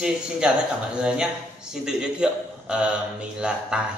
Xin, xin chào tất cả mọi người nhé. Xin tự giới thiệu uh, Mình là Tài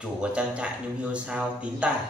Chủ của trang trại Nhung Hiêu Sao Tín Tài.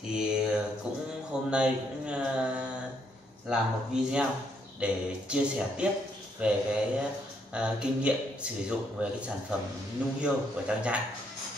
Thì ờ, cũng hôm nay cũng uh, làm một video Để chia sẻ tiếp về cái uh, kinh nghiệm sử dụng về cái sản phẩm Nhung Hiêu của trang trại.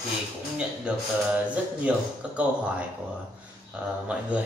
Thì cũng nhận được uh, rất nhiều các câu hỏi của uh, mọi người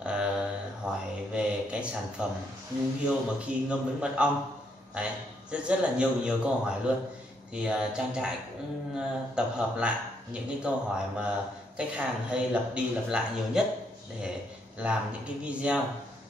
uh, Hỏi về cái sản phẩm Nhung Hiêu mà khi ngâm với mật ong. Đấy rất rất là nhiều nhiều câu hỏi luôn. Thì uh, trang trại cũng uh, tập hợp lại những cái câu hỏi mà khách hàng hay lặp đi lặp lại nhiều nhất để làm những cái video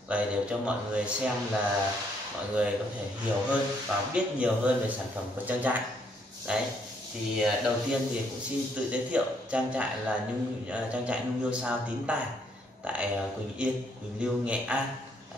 vậy để cho mọi người xem là mọi người có thể hiểu hơn và biết nhiều hơn về sản phẩm của trang trại. Đấy thì uh, đầu tiên thì cũng xin tự giới thiệu trang trại là nhung uh, trang trại nhung yêu sao tín tài tại uh, quỳnh yên quỳnh lưu nghệ an.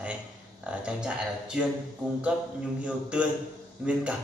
Đấy. Ờ, trang trại là chuyên cung cấp nhung hiêu tươi nguyên cặp.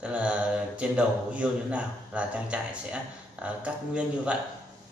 Tức là trên đầu hiêu như thế nào là trang trại sẽ ờ, cắt nguyên như vậy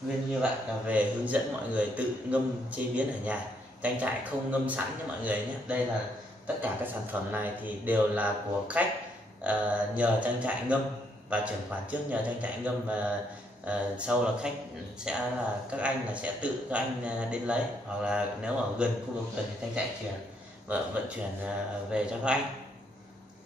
nguyên như vậy là về hướng dẫn mọi người tự ngâm chế biến ở nhà. Trang trại không ngâm sẵn cho mọi người nhé. Đây là tất cả các sản phẩm này thì đều là của khách uh, nhờ trang trại ngâm và chuyển khoản trước nhờ trang trại ngâm và uh, sau là khách sẽ là các anh là sẽ tự các anh đến lấy hoặc là nếu ở gần khu vực gần thì trang trại chuyển vận vận chuyển à, về cho các anh.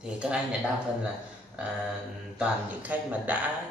Thì các anh đa phần là à, toàn những khách mà đã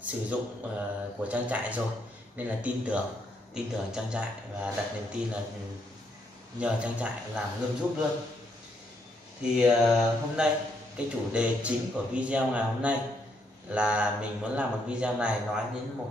sử dụng uh, của trang trại rồi nên là tin tưởng tin tưởng trang trại và đặt niềm tin là ừ, nhờ trang trại làm ngâm giúp luôn. Thì uh, hôm nay cái chủ đề chính của video ngày hôm nay là mình muốn làm một video này nói đến một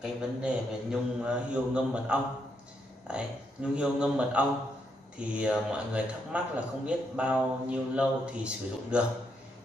cái vấn đề về nhung uh, hiêu ngâm mật ong. Đấy, nhung hiêu ngâm mật ong thì ờ, mọi người thắc mắc là không biết bao nhiêu lâu thì sử dụng được.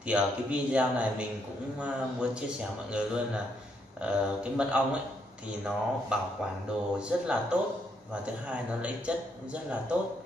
Thì ở cái video này mình cũng ờ, muốn chia sẻ mọi người luôn là uh, cái mật ong ấy thì nó bảo quản đồ rất là tốt và thứ hai nó lấy chất rất là tốt.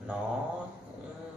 Nó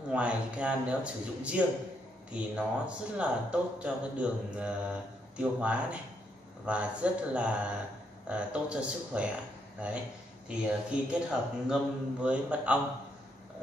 ngoài ra nếu sử dụng riêng thì nó rất là tốt cho cái đường uh, tiêu hóa này và rất là uh, tốt cho sức khỏe. Đấy thì uh, khi kết hợp ngâm với mật ong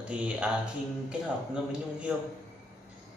thì à, khi kết hợp ngâm với nhung hiêu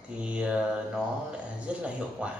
thì uh, nó lại rất là hiệu quả.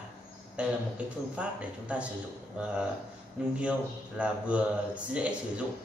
Đây là một cái phương pháp để chúng ta sử dụng uh, nhung hiêu là vừa dễ sử dụng.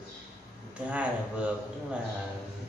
Thứ hai là vừa cũng là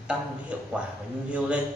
tăng hiệu quả của nhung hiêu lên.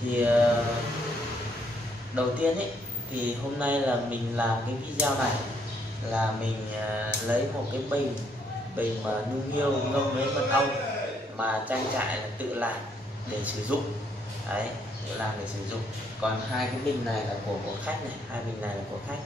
Thì uh, đầu tiên ấy thì hôm nay là mình làm cái video này là mình uh, lấy một cái bình bình mà nhung hiêu ngâm với mật ong mà trang trại là tự làm để sử dụng. Đấy tự làm để sử dụng. Còn hai cái bình này là của của khách này hai bình này là của khách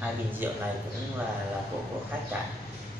hai bình rượu này cũng là là của của khách cả.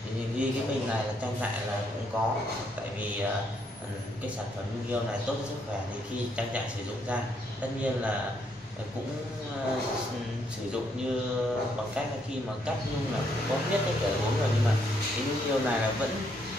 Thì như cái bình này là trang trại là cũng có tại vì uh, cái sản phẩm nhung này tốt cho sức khỏe thì khi trang trại sử dụng ra tất nhiên là cũng uh, sử dụng như bằng cách là khi mà cắt nhung là có biết cái kiểu uống rồi nhưng mà cái nhung này là vẫn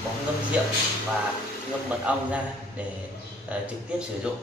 có ngâm rượu và ngâm mật ong ra để uh, trực tiếp sử dụng.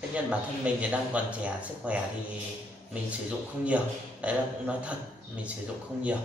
Tất nhiên bản thân mình thì đang còn trẻ sức khỏe thì mình sử dụng không nhiều. Đấy là cũng nói thật mình sử dụng không nhiều.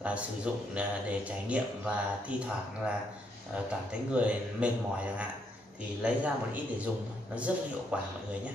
Là sử dụng uh, để trải nghiệm và thi thoảng là uh, cảm thấy người mệt mỏi chẳng hạn thì lấy ra một ít để dùng. Thôi nó rất là hiệu quả mọi người nhé.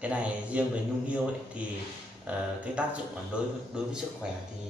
Cái này riêng về nhung yêu ấy, thì uh, cái tác dụng đối với, đối với sức khỏe thì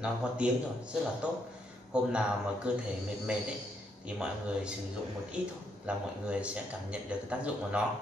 nó có tiếng rồi rất là tốt. Hôm nào mà cơ thể mệt mệt ấy thì mọi người sử dụng một ít thôi là mọi người sẽ cảm nhận được cái tác dụng của nó.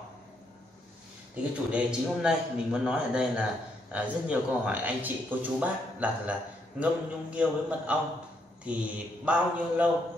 Thì cái chủ đề chính hôm nay mình muốn nói ở đây là à, rất nhiều câu hỏi anh chị cô chú bác đặt là ngâm nhung nghiêu với mật ong thì bao nhiêu lâu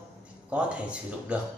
có thể sử dụng được?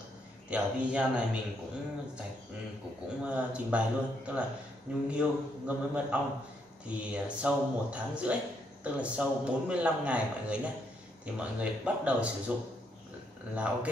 Thì ở video này mình cũng giải ừ, cũng cũng uh, trình bày luôn. Tức là nhung nghiêu ngâm với mật ong thì uh, sau một tháng rưỡi tức là sau 45 ngày mọi người nhé thì mọi người bắt đầu sử dụng là ok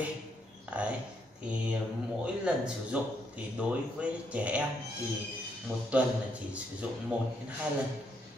đấy thì mỗi lần sử dụng thì đối với trẻ em thì một tuần là chỉ sử dụng một đến hai lần.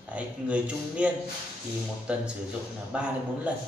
Đấy người trung niên thì một tuần sử dụng là 3 đến 4 lần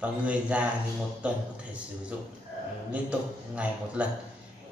và người già thì một tuần có thể sử dụng ừ, liên tục ngày một lần.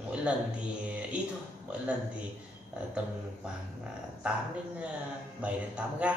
Mỗi lần thì ít thôi mỗi lần thì ờ, tầm khoảng ờ, 8 đến ờ, 7 đến 8 gram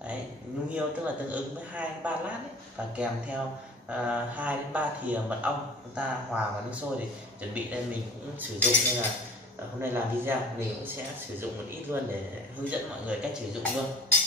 đấy nhung hiêu tức là tương ứng với hai ba lát ấy, và kèm theo Ờ, hai đến ba thìa mật ong chúng ta hòa vào nước sôi để chuẩn bị đây mình cũng sử dụng nên là à, hôm nay làm video mình cũng sẽ sử dụng một ít luôn để hướng dẫn mọi người cách sử dụng luôn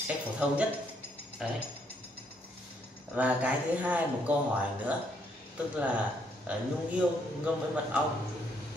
cách phổ thông nhất. Đấy. Và cái thứ hai một câu hỏi nữa tức là à, nhung yêu ngâm với mật ong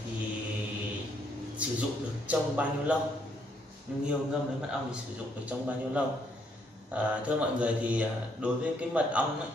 thì sử dụng được trong bao nhiêu lâu? Nhung yêu ngâm với mật ong thì sử dụng được trong bao nhiêu lâu? À, thưa mọi người thì đối với cái mật ong ấy,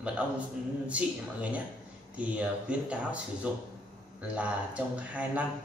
mật ong xịn mọi người nhé. Thì ờ, khuyến cáo sử dụng là trong 2 năm.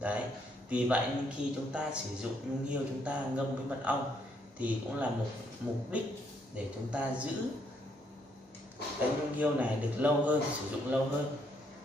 Đấy vì vậy nên khi chúng ta sử dụng nhung hiêu chúng ta ngâm với mật ong thì cũng là một mục đích để chúng ta giữ cái nhung hiêu này được lâu hơn sử dụng lâu hơn.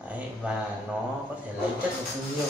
Đấy, và nó có thể lấy chất của nhung hiêu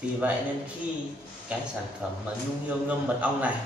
vì vậy nên khi cái sản phẩm mà nhung hiêu ngâm mật ong này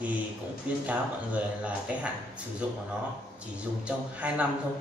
thì cũng khuyến cáo mọi người là cái hạn sử dụng của nó chỉ dùng trong 2 năm thôi.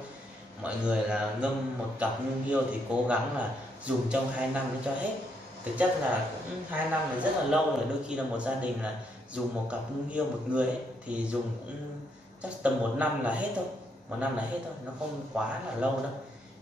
Mọi người là ngâm một cặp nhung hiêu thì cố gắng là dùng trong 2 năm để cho hết. Thực chất là cũng hai năm là rất là lâu rồi đôi khi là một gia đình là dùng một cặp nhung hiêu một người ấy, thì dùng cũng chắc tầm một năm là hết thôi. Một năm là hết thôi nó không quá là lâu đâu.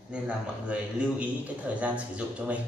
Nên là mọi người lưu ý cái thời gian sử dụng cho mình.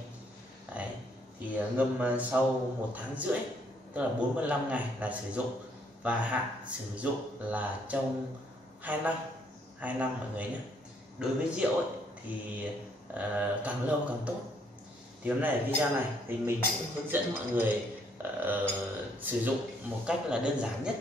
Đấy. thì ờ, ngâm ờ, sau một tháng rưỡi tức là 45 ngày là sử dụng. Và hạn sử dụng là trong 2 năm 2 năm mọi người nhé. Đối với rượu ấy, thì uh, càng lâu càng tốt. Thì hôm nay ở video này thì mình cũng hướng dẫn mọi người uh, sử dụng một cách là đơn giản nhất.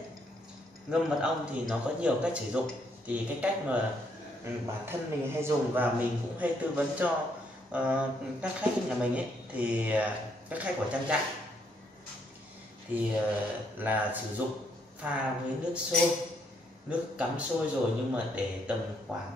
Ngâm mật ong thì nó có nhiều cách sử dụng. Thì cái cách mà ừ, bản thân mình hay dùng và mình cũng hay tư vấn cho uh, các khách nhà mình ấy thì uh, các khách của trang trại. Thì uh, là sử dụng pha với nước sôi nước cắm sôi rồi nhưng mà để tầm khoảng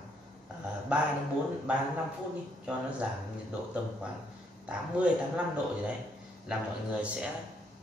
à, uh, 3 đến 4 3 đến 5 phút đi cho nó giảm nhiệt độ tầm khoảng 80 85 độ gì đấy là mọi người sẽ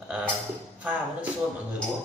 uh, pha với nước sôi mọi người uống.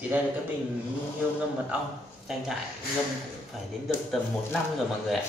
Thì đây là cái bình nhung ngâm mật ong trang trại ngâm cũng phải đến được tầm một năm rồi mọi người ạ.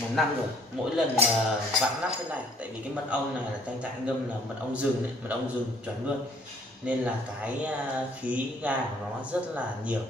Một năm rồi mỗi lần mà vặn nắp thế này tại vì cái mật ong này là trang trại ngâm là mật ong rừng đấy mật ong rừng chuẩn luôn nên là cái à, khí ga của nó rất là nhiều.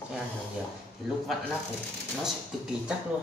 Rất là nhiều. Thì lúc vặn nắp này, nó sẽ cực kỳ chắc luôn.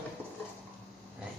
Đấy.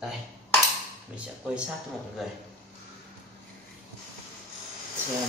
Đây. Mình sẽ quay sát cho mọi người. Xem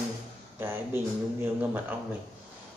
cái bình nhung hiêu ngâm mật ong mình.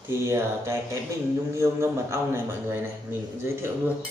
Thì à, cái cái bình nhung hiêu ngâm mật ong này mọi người này mình cũng giới thiệu luôn.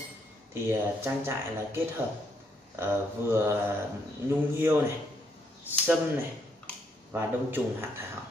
Thì à, trang trại là kết hợp uh, vừa nhung hiêu này sâm này và đông trùng hạ thảo.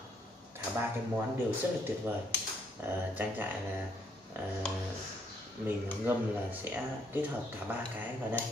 Cả ba cái món đều rất là tuyệt vời. À, trang trại là à, mình ngâm là sẽ kết hợp cả ba cái vào đây.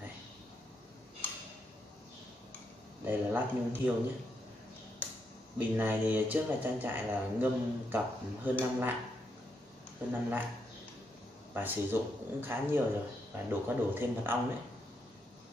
Đây, đây là lát nhung thiêu nhé. Bình này thì trước là trang trại là ngâm cặp hơn năm lạng. Hơn năm lạng. Và sử dụng cũng khá nhiều rồi. Và đổ có đổ thêm mật ong đấy.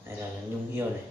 Đây là, là nhung hiêu này.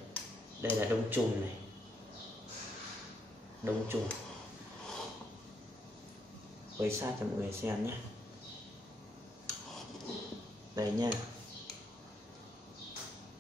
Đây là đông trùng này đông trùng với sát cho mọi người xem nhé. Đây nha.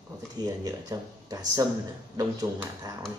Có cái thìa nhựa trong cả sâm này, đông trùng hạ thảo này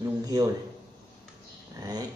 nhung hiêu này. Đấy.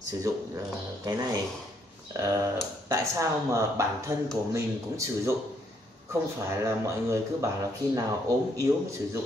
sử dụng uh, cái này uh, tại sao mà bản thân của mình cũng sử dụng? Không phải là mọi người cứ bảo là khi nào ốm yếu mới sử dụng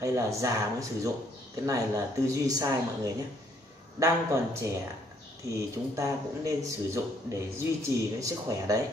hay là già mới sử dụng. Cái này là tư duy sai mọi người nhé. Đang còn trẻ thì chúng ta cũng nên sử dụng để duy trì cái sức khỏe đấy,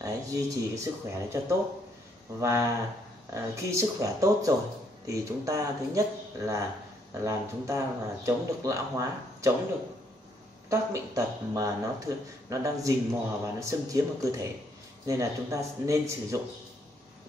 đấy duy trì cái sức khỏe đấy cho tốt. Và ờ, khi sức khỏe tốt rồi thì chúng ta thứ nhất là làm chúng ta là chống được lão hóa chống được các bệnh tật mà nó thường nó đang rình mò và nó xâm chiếm vào cơ thể. Nên là chúng ta nên sử dụng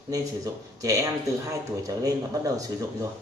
nên sử dụng. Trẻ em từ 2 tuổi trở lên là bắt đầu sử dụng rồi.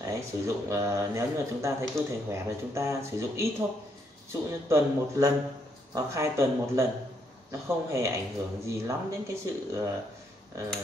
Đấy sử dụng uh, nếu như mà chúng ta thấy cơ thể khỏe thì chúng ta sử dụng ít thôi. Ví dụ như tuần một lần hoặc hai tuần một lần nó không hề ảnh hưởng gì lắm đến cái sự uh, uh,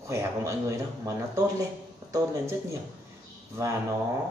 khỏe của mọi người đâu mà nó tốt lên nó tốt lên rất nhiều. Và nó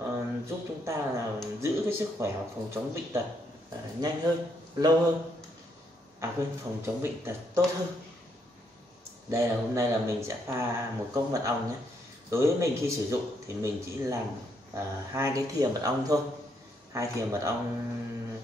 uh, giúp chúng ta là giữ cái sức khỏe phòng chống bệnh tật uh, nhanh hơn lâu hơn. À quên phòng chống bệnh tật tốt hơn đây là hôm nay là mình sẽ pha một cốc mật ong nhé. Đối với mình khi sử dụng thì mình chỉ làm uh, hai cái thìa mật ong thôi. Hai thìa mật ong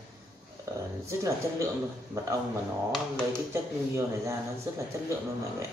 uh, rất là chất lượng luôn. Mật ong mà nó lấy cái chất lưu hiêu này ra nó rất là chất lượng luôn mọi người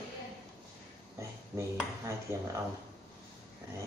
đây mình hai thìa mật ong. Đấy.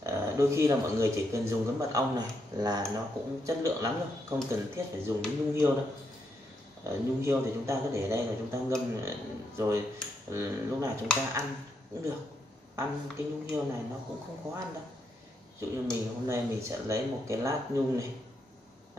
Uh, đôi khi là mọi người chỉ cần dùng cái mật ong này là nó cũng chất lượng lắm rồi. Không cần thiết phải dùng đến nhung hiêu đâu nhung hiêu thì chúng ta có để đây là chúng ta ngâm ừ, rồi ừ, lúc nào chúng ta ăn cũng được. Ăn cái nhung hiêu này nó cũng không khó ăn đâu. Ví dụ như mình hôm nay mình sẽ lấy một cái lát nhung này.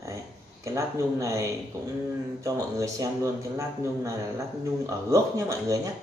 Đấy. cái lát nhung này cũng cho mọi người xem luôn. Cái lát nhung này là lát nhung ở gốc nhé mọi người nhé.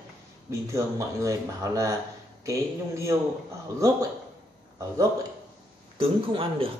Bình thường mọi người bảo là cái nhung hiêu ở gốc ấy, ở gốc ấy, cứng không ăn được.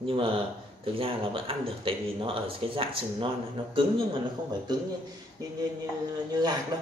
Nhưng mà thực ra là vẫn ăn được tại vì nó ở cái dạng sừng non này nó cứng nhưng mà nó không phải cứng như như như như, như gạc đâu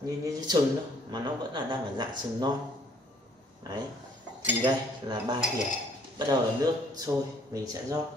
như, như, như sừng đâu mà nó vẫn là đang ở dạng sừng non. Đấy thì đây là ba thìa bắt đầu là nước sôi mình sẽ rót.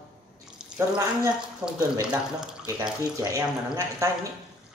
Rất loãng nhá không cần phải đập đâu kể cả khi trẻ em mà nó ngại tay ấy,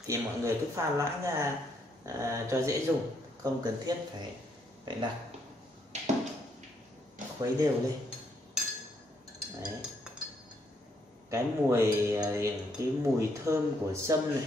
thì mọi người cứ pha loãng ra à, cho dễ dùng không cần thiết phải phải đặt khuấy đều lên. Đấy cái mùi à, cái mùi thơm của sâm này,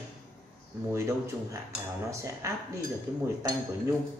mùi đông trùng hạ thảo nó sẽ áp đi được cái mùi tanh của nhung,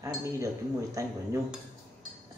áp đi được cái mùi tanh của nhung.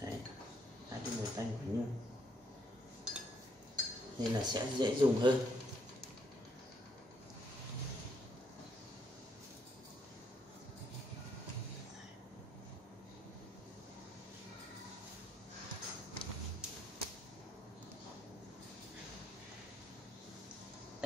Đấy, áp đi mùi tanh của nhung. Nên là sẽ dễ dùng hơn.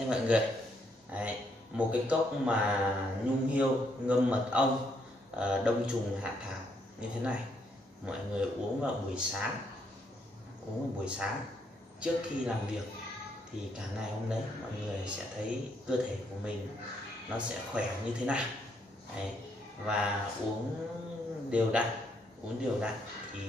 Mọi người. Đấy, một cái cốc mà nhung hiêu ngâm mật ong ờ, đông trùng hạ thảo như thế này. Mọi người uống vào buổi sáng uống vào buổi sáng. Trước khi làm việc thì cả ngày hôm đấy mọi người sẽ thấy cơ thể của mình nó sẽ khỏe như thế nào. Đấy. và uống đều đặn uống đều đặn thì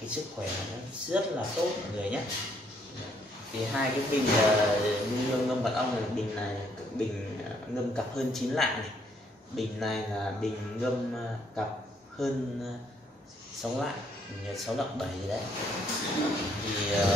cái sức khỏe nó rất là tốt mọi người nhé thì hai cái bình uh, ngâm ngâm mật ong này bình này bình ờ, ngâm cặp hơn 9 lạng này. Bình này là bình ngâm ờ, cặp hơn 6 lạng sáu lạng bảy gì đấy. Thì uh,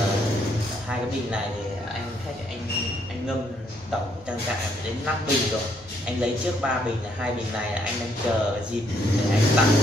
hai cái bình này thì anh khách anh anh ngâm tổng trang trại đến 5 bình rồi. Anh lấy trước ba bình là hai bình này là anh đang chờ dịp để anh tặng.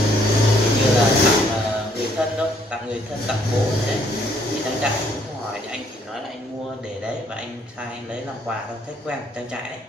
Như là tặng uh, người thân thôi tặng người thân tặng bố đấy thì trang trại cũng hỏi thì anh chỉ nói là anh mua để đấy và anh sai anh lấy làm quà thôi khách quen trang trại đấy.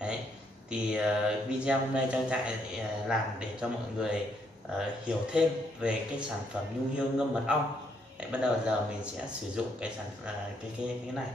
Đấy thì uh, video hôm nay trang trại uh, làm để cho mọi người uh, hiểu thêm về cái sản phẩm nhung hiêu ngâm mật ong. Đấy, bắt đầu giờ mình sẽ sử dụng cái sản uh, cái cái cái này.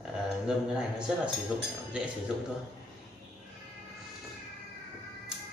Uh, ngâm cái này nó rất là sử dụng dễ sử dụng thôi.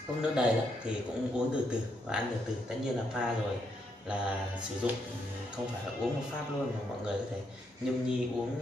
Không nước đầy đó thì cũng uống từ từ và ăn từ từ tất nhiên là pha rồi là sử dụng ừ, không phải là uống một phát luôn mà mọi người có thể nhâm nhi uống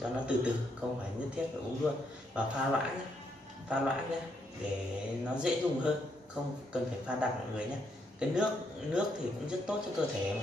cho nó từ từ không phải nhất thiết phải uống luôn. Và pha loãng nhé pha loãng nhé để nó dễ dùng hơn không cần phải pha đặc mọi người nhé cái nước nước thì cũng rất tốt cho cơ thể mà.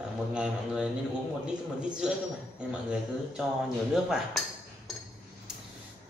À, một ngày mọi người nên uống một lít một lít rưỡi cơ mà nên mọi người cứ cho nhiều nước vào.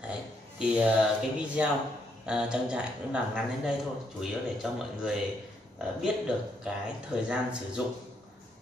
Đấy. thì uh, cái video uh, trang trại cũng làm ngắn đến đây thôi chủ yếu để cho mọi người uh, Ờ, biết được cái thời gian sử dụng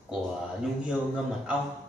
của nhung hiêu ngâm mật ong.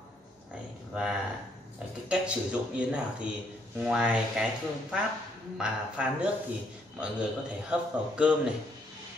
Đấy, và cái cách sử dụng như thế nào thì ngoài cái phương pháp mà pha nước thì mọi người có thể hấp vào cơm này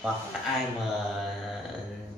hoặc là ai mà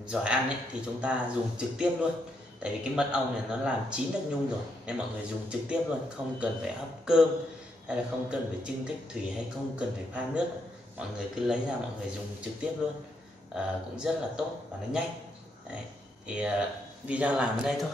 giỏi ăn ấy thì chúng ta dùng trực tiếp luôn. Tại vì cái mật ong này nó làm chín được nhung rồi nên mọi người dùng trực tiếp luôn không cần phải hấp cơm hay là không cần phải trưng cách thủy hay không cần phải pha nước. Mọi người cứ lấy ra mọi người dùng trực tiếp luôn. Ờ, cũng rất là tốt và nó nhanh Đấy. thì uh, video làm ở đây thôi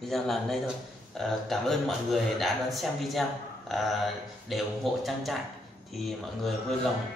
video làm ở đây thôi uh, cảm ơn mọi người đã đón xem video uh, để ủng hộ trang trại thì mọi người vui lòng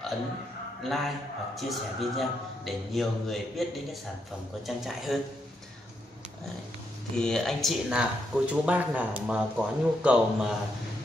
ấn like hoặc chia sẻ video để nhiều người biết đến cái sản phẩm của trang trại hơn Đấy. thì anh chị nào cô chú bác nào mà có nhu cầu mà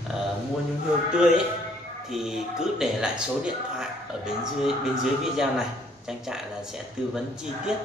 uh, mua nhung hương tươi ấy, thì cứ để lại số điện thoại ở bên dưới bên dưới video này trang trại là sẽ tư vấn chi tiết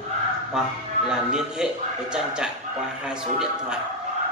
hoặc là liên hệ với trang trại qua hai số điện thoại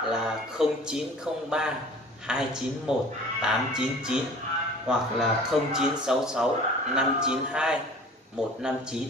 là 0903 291 899 hoặc là 0966 592 159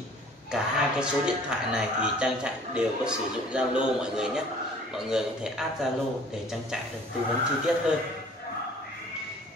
cả hai cái số điện thoại này thì trang trại đều có sử dụng Zalo mọi người nhé. Mọi người có thể add Zalo để trang trại được tư vấn chi tiết hơn.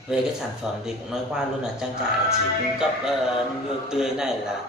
Về cái sản phẩm thì cũng nói qua luôn là trang trại chỉ cung cấp ờ, uh, nuôi tươi này là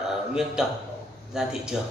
Ờ, uh, nguyên cẩm ra thị trường.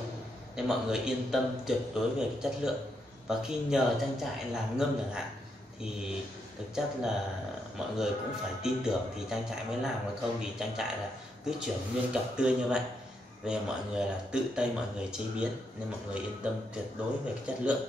Nên mọi người yên tâm tuyệt đối về chất lượng. Và khi nhờ trang trại làm ngâm chẳng hạn thì thực chất là mọi người cũng phải tin tưởng thì trang trại mới làm. Còn không thì trang trại là cứ chuyển nguyên cặp tươi như vậy. Về mọi người là tự tay mọi người chế biến. Nên mọi người yên tâm tuyệt đối về cái chất lượng.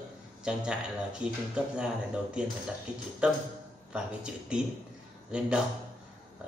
Trang trại là khi cung cấp ra thì đầu tiên phải đặt cái chữ tâm và cái chữ tín lên đầu.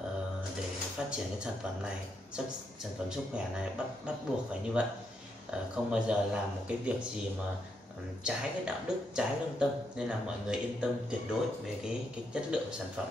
Ờ, để phát triển cái sản phẩm này sản phẩm sức khỏe này bắt bắt buộc phải như vậy. Ờ, không bao giờ làm một cái việc gì mà um, trái cái đạo đức trái lương tâm. Nên là mọi người yên tâm tuyệt đối về cái cái chất lượng sản phẩm.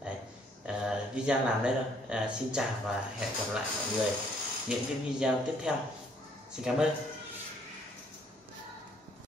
Đấy. à, video làm đây rồi à, xin chào và hẹn gặp lại mọi người những cái video tiếp theo. Xin cảm ơn.